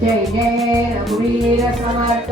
जय जय रघुवीर समर्थ.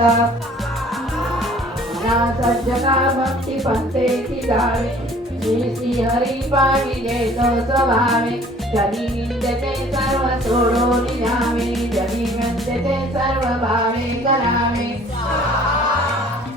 ना सज्जता भक्ती पंथेची जावे श्री श्री हरी पाहिजे तो स्वभावे जनी निंदते सर्व सोडून द्यावे जनी वंदते सर्व भावे करावे.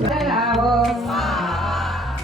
करावो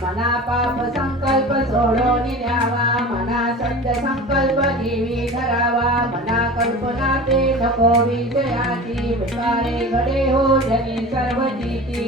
मना पाप संकल्प सोडून द्यावा मना सत्य संकल्प जीवी धरावा. मना कल्पना ते नको विजयाची विकारे घडे हो जगी सर्व जीती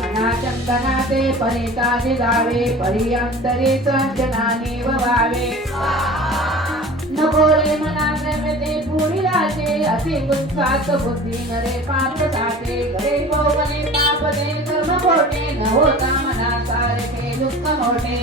मना चंदनाचे परिताजे जावे परियंतरे संजनाने ववावे नको रे मना ते पुरी राजे अति गुंसात बुद्धी नरे पाप साठे घरे भोवने पाप दे कर्म खोटे न होता मना सारखे दुःख मोठे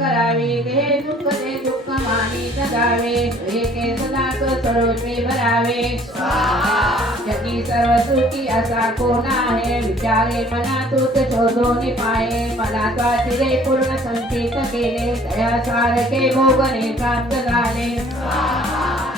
करावे हे दुःख ते दुःख मानी जगावे एके सदाच सरोजवे भरावे. जगी सर्व सुखी असा कोण आहे विचारे मना तूच शोधून पाये मला चिरे पूर्ण संचित केले तया सारखे भोगने प्राप्त झाले.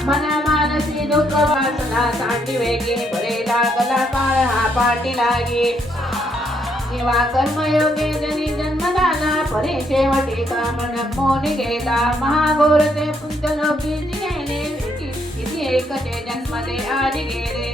मना मानसी दुःख वासना सांडी वेगे बरे लागला काळ हा पाठी लागे. किंवा कर्मयोगे जनी जन्म झाला परे शेवटी कामन मोनी गेला. महाघोर ते पुंतलोकी जिने किती एकटे जन्मले आधी गेले.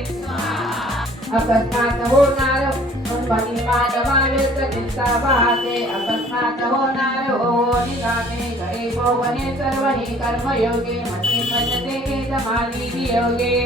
अकस्मात होणार कंपनी मानवावे चिंता वाहते अकस्मात होणार ओ निघाले. घरे भोवने सर्व ही कर्मयोगे मती म्हणते हे समाधी वियोगे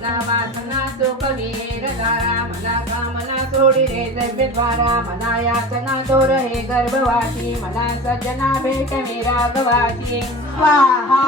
मना वासना कवी रदारा मना कामना सोडी रे द्रव्यद्वारा मना याचना दोर हे गर्भवासी. मना सज्जना भेट मी राघवासी स्वाहा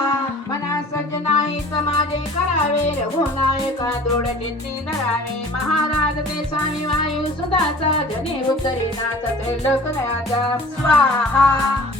मना सज्जना ही समाजे करावे. रघुनायका दोड चित्ती धरावे महाराज ते स्वामी वायू सुधाचा. जने उत्तरी नाथ त्रैलोकयाचा स्वाहा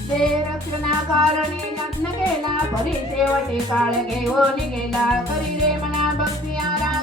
ते रक्षणा कारणे यत्न केला. परी शेवटी काळ घेऊन गेला. करी रे मना भक्ती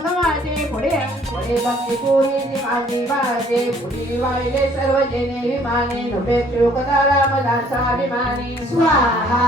राघवाचे पुढे पुढे भक्ती पुरी माझी वाजे पुढे वाहिले सर्व जेने विमाने नभे नुपेक्षु कदा रामदासाभिमानी स्वाहा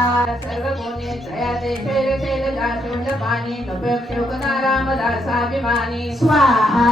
सर्व गुणे त्रयाचे फेर फेर जाशुंड पाणी नभे नुपेक्षु कदा रामदासाभिमानी स्वाहा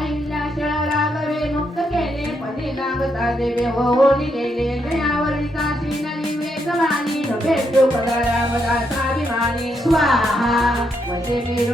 अहिल्या शहरा राघवे मुक्त केले पदी लागता देवे हो, होऊन गेले दयावर्णिताची नली वेगवानी नुपेक्षु कदा रामदासाभिमानी स्वाहा वसे वीर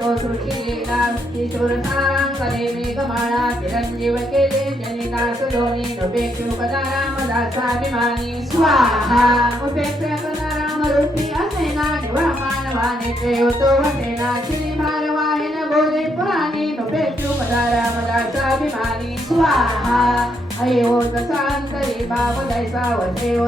तो सुशीला किशोर सारांगले मेघमाळा चिरंजीव केले जनिदास दोनी नुपेक्षु कदा रामदासाभिमानी स्वाहा उपेक्षा कदा राम रूपी असेना निवा मानवाने ठेवतो वसेना श्री भारवाहिन बोले पुराणी नुपेक्षु कदा रामदासाभिमानी स्वाहा. अयो तसांतरी बाब दैसा वसेयो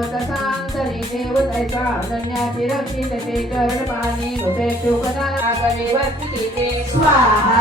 तसांतरी देव दैसा अनन्याची रक्षित ते चरण पाणी नुपेक्षु कदा रागवे वस्ती ते. स्वाहा!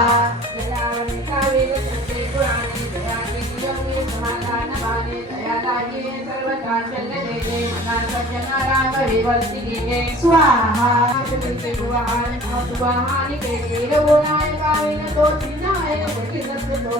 जयाने कावेर संते पुराणे जयाने योगी समाधान माने दया लागे सर्व चांचल्य देवे मना सज्जना रागवे वस्ती गेले स्वाहा तुझे गुवाहान अतुवाहान केले रवणाय कावेन तो तो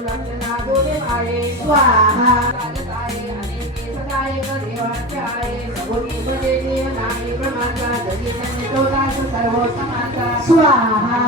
लक्षणा दोरे भाये स्वाहा. राजताय अनेके सदाय देवाचाय सगुणी भजे देव नामी ब्रह्माचा जगी जन्य तो दास सर्वोत्तमाचा स्वाहा.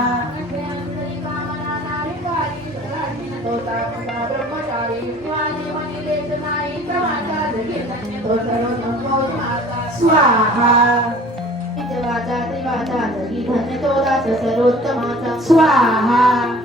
सर्वोत्तमाचा स्वाहा.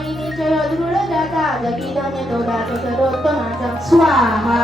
निश्चय दृढ जाता जगी धन्य तो दास सर्वोत्तमाचा. स्वाहा.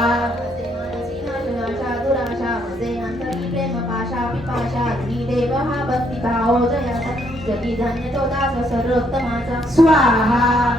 दुराशा वसे अंतरी प्रेम पाशा पिपाशा धनी देव हा भक्ती भाव जयाचा जगी धन्य तो दास सर्वोत्तमाचा. स्वाहा.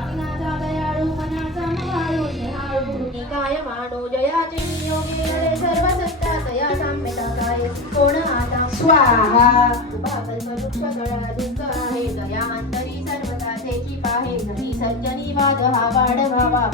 दयाळू मनाचा महाळू स्नेहाळू कृती काय मानू जयाचे नियोगे हरे सर्व सत्ता तया साम्यता काय कोण आता? स्वाहा. कृपा कल्पवृक्ष आहे दया अंतरी सर्वदा तेची पाहे घरी सज्जनी वाद हा वाढ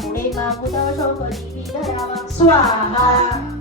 पुढे मागुत शोक जीवी धरावा स्वाहा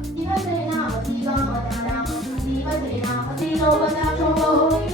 दिवसेना अति गामदाना दिवसेना अति लोभदा शोभ होई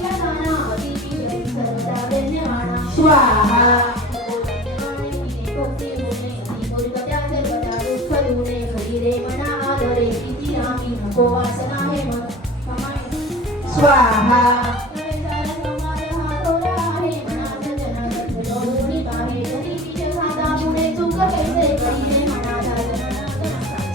सर्वदा वेण्यमाना स्वाहा.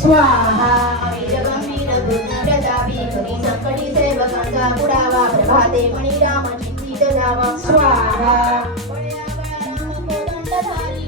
स्वाहा प्रभाते मणि राम चिंतित जावा स्वाहा।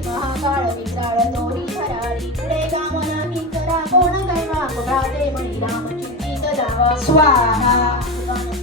महाकाळ विक्राळ तोरी फरारी पुढे कामना मी करा कोण कैवा प्रभाते मणि राम चिंतित जावा स्वाहा।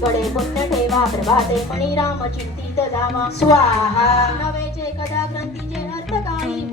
कडे पुण्य ठेवा प्रभाते मणि राम चिंतित जावा स्वाहा। नवेचे कदा काही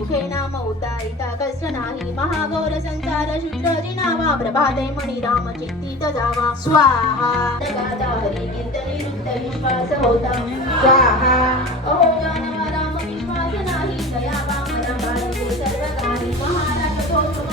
मुखे नाम उतारिता कष्ट नाही महागौर संसार शुद्रजी नावा प्रभाते मणी राम चिंतित जावा. स्वाहा. गाता हरी कीर्तनी वृत्त विश्वास होता. स्वाहा. अहो जानवा राम विश्वास नाही दया सर्व काही महाराज तो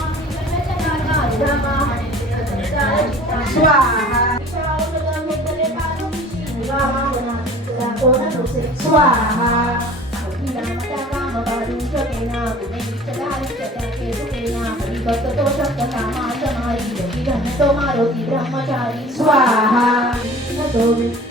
रामा हरे संसार ब्रह्मचारी स्वाहा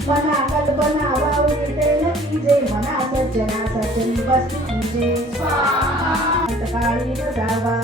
मना कल्पना मना सज्जना सज्जनी जावा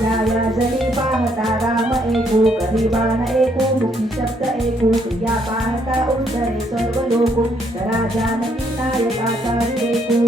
जाया जणी पाहता राम एकू कधी बाण एकू मुखी शब्द एकू क्रिया पाहता उद्धरे सर्व लोक करा जानकी नायकाचा एकू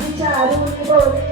विचारून बोले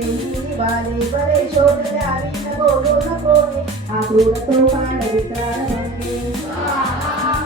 संतप्त बाले बरे छोट द्यावी नको गो नको आक्रूर तो काळ विक्राळ भंगे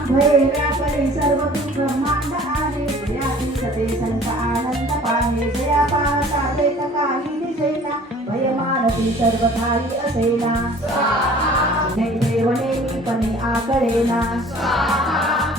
भयरा परी सर्व दुःख ब्रह्मांड आले जयाती सते संत आनंद पाहे जया पाहता ते काही दिसेना भय मानसी सर्व काही असेना देवने पणे आकळेना स्वाहा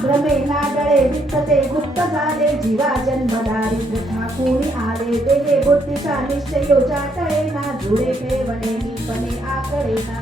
भ्रमेना गळे वित्तते गुप्त झाले जीवा जन्मधारी प्रथा कोणी आले तेले बुद्धीचा निश्चय हो चाटळेना जुळे ठेवणे पणे आकळेना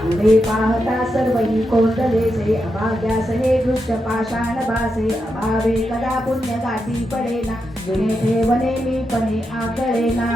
पुढे पाहता सर्वही कोंदलेसे अभाग्यास हे दृश्य पाषाण भासे अभावे कदा पुण्य गाठी पडेना जुने ठेवणे मी पणे आकळेना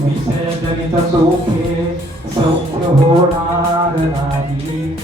विषय जनित सुखे सौख्य होणार नाही.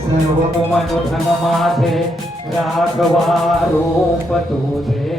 सर्व मनोधन माझे राघवा रूप तुझे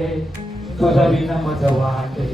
तुझ विन मज वाटे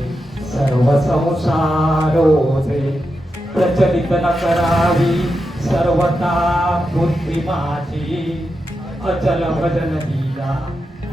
सर्व संसारोधे प्रचलित न करावी सर्वता बुद्धी माझी अचल भजन दिला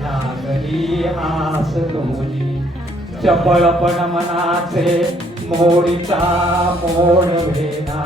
लागली आस तुझी चपळपण मनाचे मोडीचा मोड वेना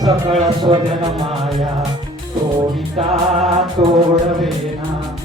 सकळ स्वजन माया तोडिता तोड वेना.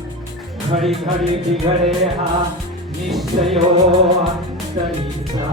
घडी घडी बिघडे हा निश्चयो अंतरीचा.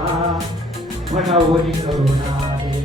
म्हणवरी करुणारे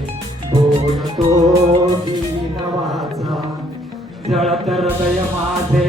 बोलतो दिनवाचा जळत हृदय माझे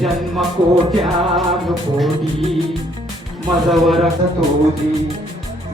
जन्म कोट्या कोटी मजवर तोदी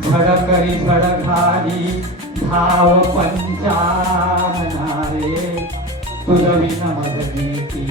झडकरी झड घाली धाव पंचाननारे. तुझ विन मज गीती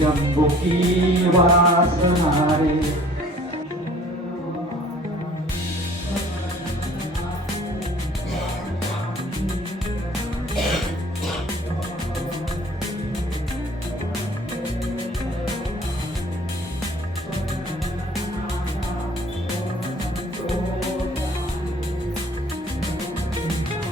जंबुकी वासनारे